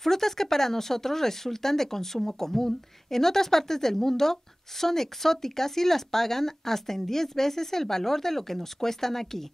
Frutas que para nosotros resultan de consumo común, en otras partes del mundo son exóticas y las pagan hasta en 10 veces el valor de lo que nos cuestan aquí.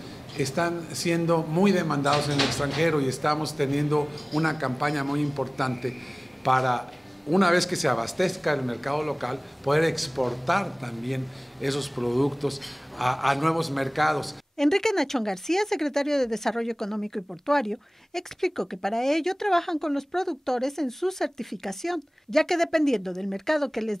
Están siendo muy demandados en el extranjero y estamos teniendo una campaña muy importante para, una vez que se abastezca el mercado local, poder exportar también esos productos a, a nuevos mercados. Enrique Nachón García, secretario de Desarrollo Económico y Portuario, explicó que para ello trabajan con los productores en su certificación, ya que dependiendo del mercado que les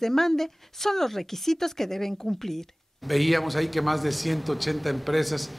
demande, son los requisitos que deben cumplir. Veíamos ahí que más de 180 empresas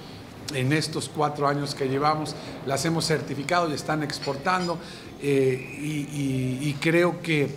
en estos cuatro años que llevamos las hemos certificado y están exportando eh, y, creo que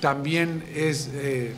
también es... Eh,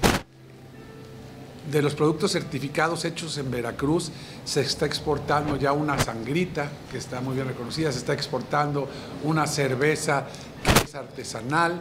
de los productos certificados hechos en Veracruz se está exportando ya una sangrita que está muy bien reconocida, se está exportando una cerveza que es artesanal,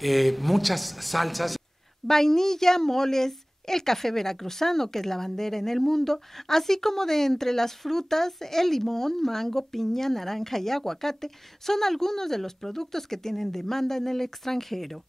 eh, muchas salsas. Vainilla, moles, el café veracruzano, que es la bandera en el mundo, así como de entre las frutas, el limón, mango, piña, naranja y aguacate, son algunos de los productos que tienen demanda en el extranjero.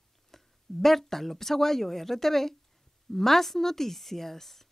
Berta López Aguayo, RTV, más noticias.